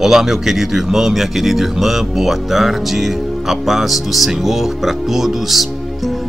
Olá, meu querido irmão, minha querida irmã, boa tarde, a paz do Senhor para todos.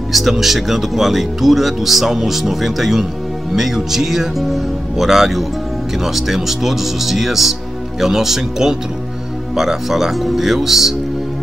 Estamos chegando com a leitura dos Salmos 91, meio-dia, horário que nós temos todos os dias, é o nosso encontro para falar com Deus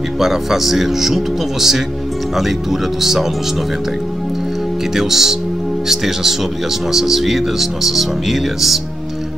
e para fazer junto com você a leitura dos Salmos 91. Que Deus esteja sobre as nossas vidas, nossas famílias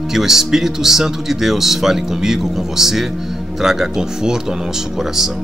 que o Espírito Santo de Deus fale comigo, com você, traga conforto ao nosso coração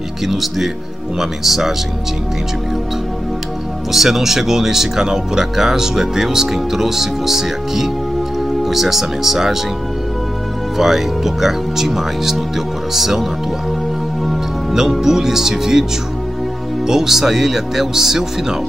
e que nos dê uma mensagem de entendimento. Você não chegou neste canal por acaso, é Deus quem trouxe você aqui, pois essa mensagem vai tocar demais no teu coração, na tua alma. Não pule este vídeo, ouça ele até o seu final.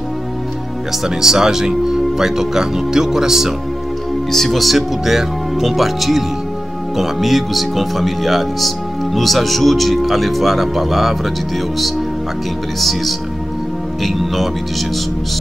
Esta mensagem vai tocar no teu coração se você puder, compartilhe com amigos e com familiares. Nos ajude a levar a palavra de Deus a quem precisa. Em nome de Jesus.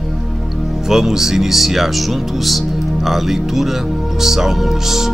Vamos iniciar juntos a leitura dos Salmos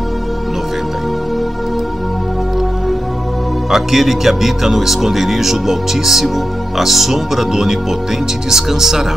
91. Aquele que habita no esconderijo do Altíssimo, à sombra do Onipotente descansará.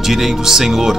Direi do Senhor: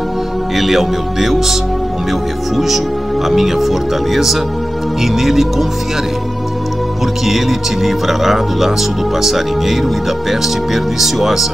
Ele é o meu Deus meu refúgio, a minha fortaleza, e nele confiarei. Porque ele te livrará do laço do passarinheiro e da peste perniciosa.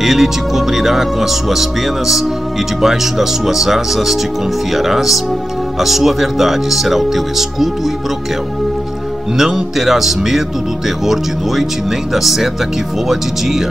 Ele te cobrirá com as suas penas e debaixo das suas asas te confiarás. A sua verdade será o teu escudo e broquel. Não terás medo do terror de noite, nem da seta que voa de dia,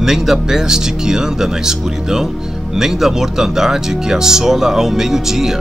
nem da peste que anda na escuridão, nem da mortandade que assola ao meio-dia.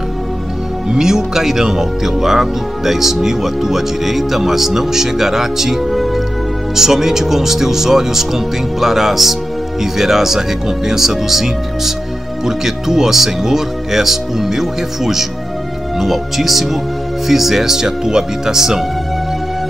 Mil cairão ao teu lado, dez mil à tua direita, mas não chegará a ti. Somente com os teus olhos contemplarás e verás a recompensa dos ímpios, porque tu, ó Senhor, és o meu refúgio. No Altíssimo fizeste a tua habitação.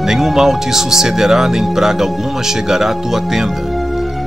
Nenhum mal te sucederá, nem praga alguma chegará à tua tenda,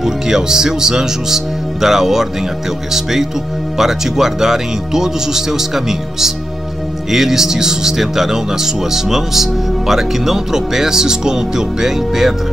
porque aos seus anjos dará ordem a teu respeito para te guardarem em todos os teus caminhos. Eles te sustentarão nas suas mãos, para que não tropeces com o teu pé em pedra.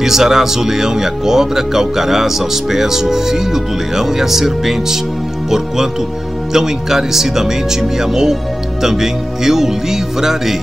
Pisarás o leão e a cobra, calcarás aos pés o filho do leão e a serpente. Porquanto tão encarecidamente me amou, também eu livrarei.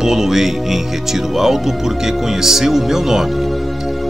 Poloei em retiro alto, porque conheceu o meu nome.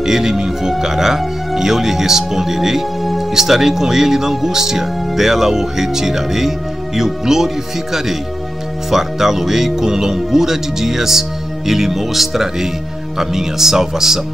Ele me invocará e eu lhe responderei Estarei com ele na angústia, dela o retirarei e o glorificarei. Fartá-lo-ei com longura de dias e lhe mostrarei a minha salvação.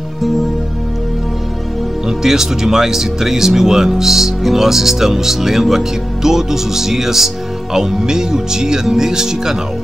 Um texto de mais de três mil anos e nós estamos lendo aqui todos os dias ao meio-dia neste canal,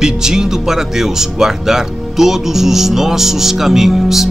pedindo para Deus guardar todos os nossos caminhos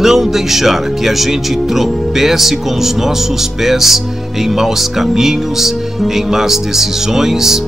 não deixar que a gente tropece com os nossos pés em maus caminhos, em más decisões,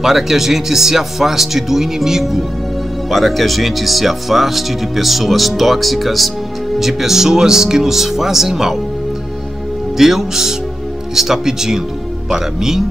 para que a gente se afaste do inimigo, para que a gente se afaste de pessoas tóxicas, de pessoas que nos fazem mal. Deus está pedindo para mim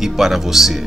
e para você.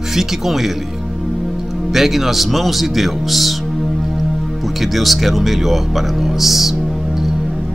Fique com Ele. Pegue nas mãos de Deus porque Deus quer o melhor para nós.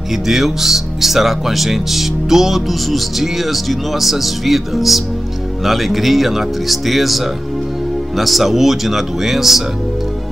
E Deus estará com a gente todos os dias de nossas vidas, na alegria, na tristeza, na saúde, na doença,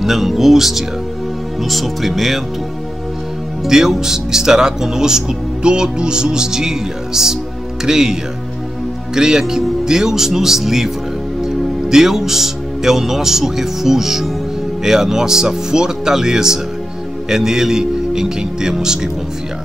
na angústia, no sofrimento. Deus estará conosco todos os dias. Creia, creia que Deus nos livra. Deus é o nosso refúgio é a nossa fortaleza, é nele em quem temos que confiar.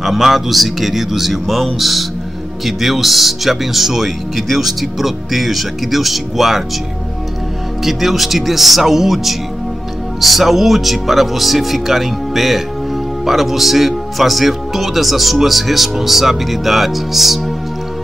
Amados e queridos irmãos, que Deus te abençoe, que Deus te proteja, que Deus te guarde, que Deus te dê saúde, saúde para você ficar em pé, para você fazer todas as suas responsabilidades,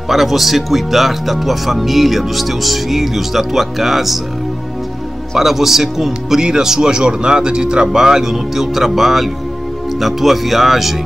para você cuidar da tua família, dos teus filhos, da tua casa para você cumprir a sua jornada de trabalho no teu trabalho, na tua viagem,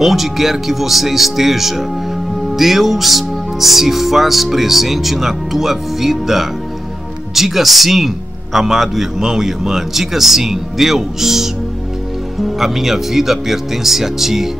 onde quer que você esteja. Deus se faz presente na tua vida. Diga sim amado irmão e irmã, diga assim: Deus, a minha vida pertence a ti,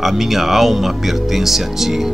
a minha alma pertence a ti.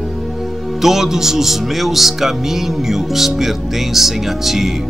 Todos os meus caminhos pertencem a ti.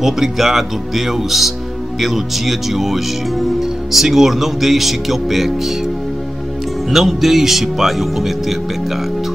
Obrigado, Deus, pelo dia de hoje. Senhor, não deixe que eu peque. Não deixe, Pai, eu cometer pecado.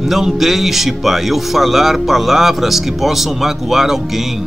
Não deixe, Pai, eu falar palavras que possam magoar alguém.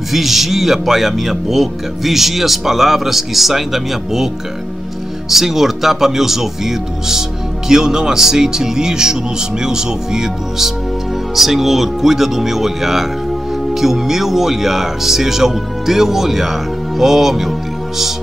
Vigia, Pai, a minha boca, vigia as palavras que saem da minha boca. Senhor, tapa meus ouvidos, que eu não aceite lixo nos meus ouvidos. Senhor, cuida do meu olhar, que o meu olhar seja o teu olhar, ó oh, meu Deus.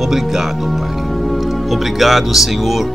Obrigado, Pai. Obrigado, Senhor,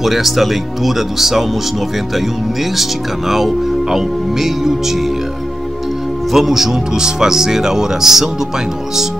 por esta leitura do Salmos 91 neste canal ao meio-dia. Vamos juntos fazer a oração do Pai Nosso.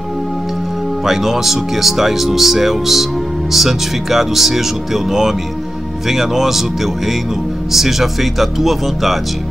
Pai nosso que estais nos céus, santificado seja o teu nome, venha a nós o teu reino, seja feita a tua vontade,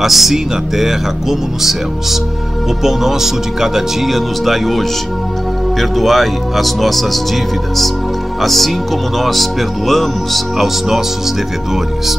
assim na terra como nos céus. O pão nosso de cada dia nos dai hoje. Perdoai as nossas dívidas, assim como nós perdoamos aos nossos devedores.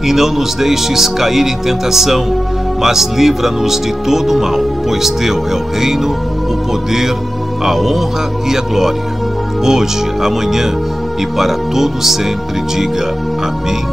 E não nos deixes cair em tentação, mas livra-nos de todo mal, pois teu é o reino, o poder, a honra e a glória hoje, amanhã e para todo sempre. Diga amém,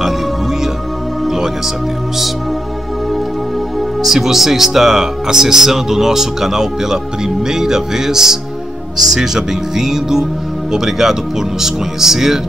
aleluia, glórias a Deus. Se você está acessando o nosso canal pela primeira vez, seja bem-vindo, obrigado por nos conhecer.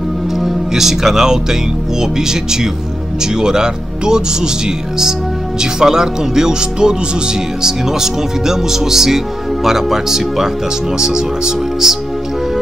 Este canal tem o objetivo de orar todos os dias, de falar com Deus todos os dias e nós convidamos você para participar das nossas orações.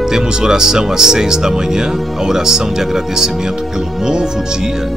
Temos oração às seis da manhã, a oração de agradecimento pelo novo dia.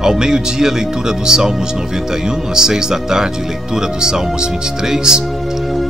Ao meio-dia, leitura dos Salmos 91, às seis da tarde, leitura dos Salmos 23.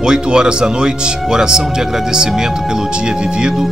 Oito horas da noite, oração de agradecimento pelo dia vivido.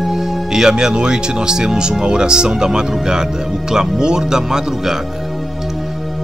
E à meia-noite, nós temos uma oração da madrugada, o clamor da madrugada.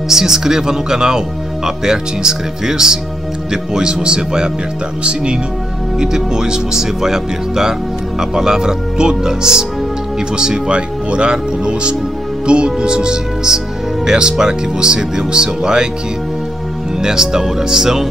Se inscreva no canal, aperte inscrever-se, depois você vai apertar o sininho e depois você vai apertar a palavra todas e você vai orar conosco todos os dias. Peço para que você dê o seu like nesta oração,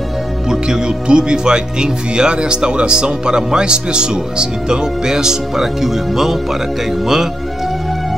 porque o YouTube vai enviar esta oração para mais pessoas. Então eu peço para que o irmão, para que a irmã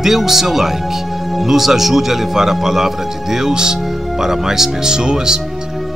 dê o seu like, nos ajude a levar a palavra de Deus para mais pessoas,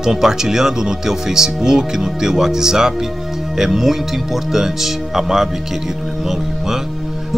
compartilhando no teu Facebook, no teu WhatsApp é muito importante, amado e querido irmão e irmã,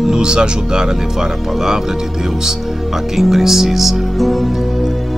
nos ajudar a levar a palavra de Deus a quem precisa.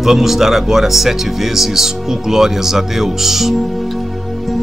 Vamos dar agora sete vezes o glórias a Deus.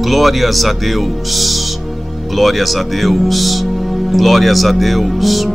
Glórias a Deus, glórias a Deus, glórias a Deus,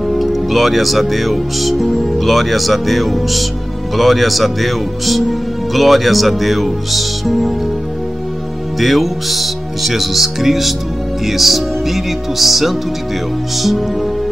glórias a Deus, glórias a Deus, glórias a Deus, glórias a Deus. Deus Jesus Cristo e Espírito Santo de Deus,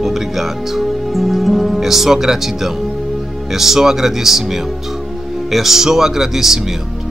obrigado. É só gratidão, é só agradecimento, é só agradecimento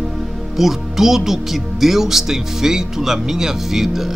por tudo que Deus tem feito na minha vida.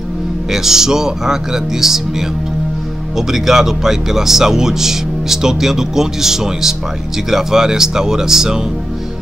É só agradecimento. Obrigado, Pai, pela saúde. Estou tendo condições, Pai, de gravar esta oração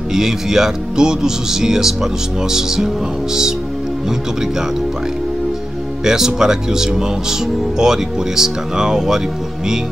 e enviar todos os dias para os nossos irmãos. Muito obrigado, Pai. Peço para que os irmãos orem por esse canal, orem por mim,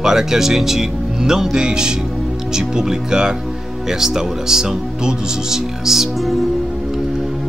para que a gente não deixe de publicar esta oração todos os dias.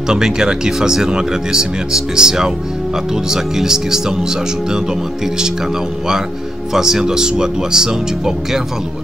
Também quero aqui fazer um agradecimento especial a todos aqueles que estão nos ajudando a manter este canal no ar, fazendo a sua doação de qualquer valor.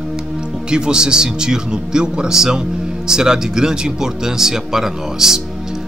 O que você sentir no teu coração será de grande importância para nós.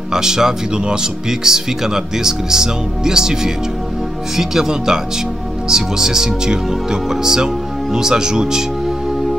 A chave do nosso Pix fica na descrição deste vídeo. Fique à vontade. Se você sentir no teu coração, nos ajude.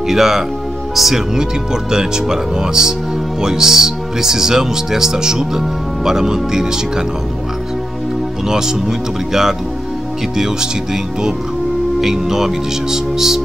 Irá ser muito importante para nós, pois precisamos desta ajuda para manter este canal no ar. O nosso muito obrigado, que Deus te dê em dobro, em nome de Jesus.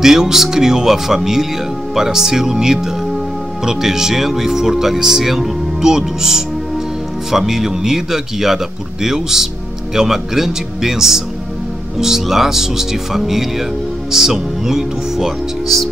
Deus criou a família para ser unida protegendo e fortalecendo todos. Família unida, guiada por Deus, é uma grande bênção. Os laços de família são muito fortes.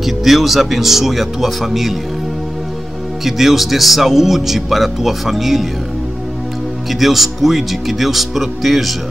Que Deus abençoe a tua família. Que Deus dê saúde para a tua família. Que Deus cuide, que Deus proteja,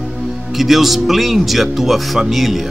que Deus blinde a tua família.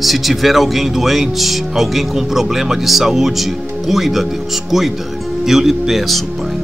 Se tiver alguém doente, alguém com problema de saúde, cuida, Deus, cuida. Eu lhe peço, Pai,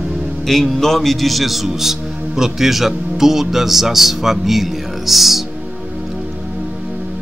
em nome de Jesus, proteja todas as famílias.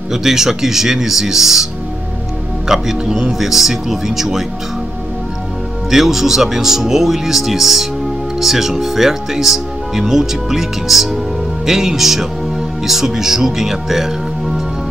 Eu deixo aqui Gênesis, capítulo 1, versículo 28. Deus os abençoou e lhes disse: Sejam férteis e multipliquem-se, encham e subjuguem a terra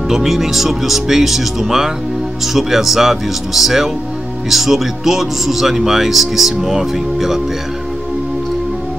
dominem sobre os peixes do mar, sobre as aves do céu e sobre todos os animais que se movem pela terra.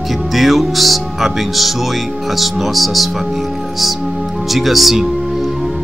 Que Deus abençoe as nossas famílias. Diga assim: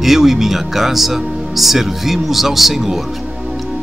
Eu e minha casa servimos ao Senhor.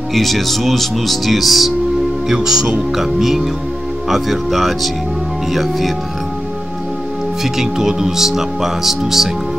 E Jesus nos diz: Eu sou o caminho, a verdade e a vida. Fiquem todos na paz do Senhor.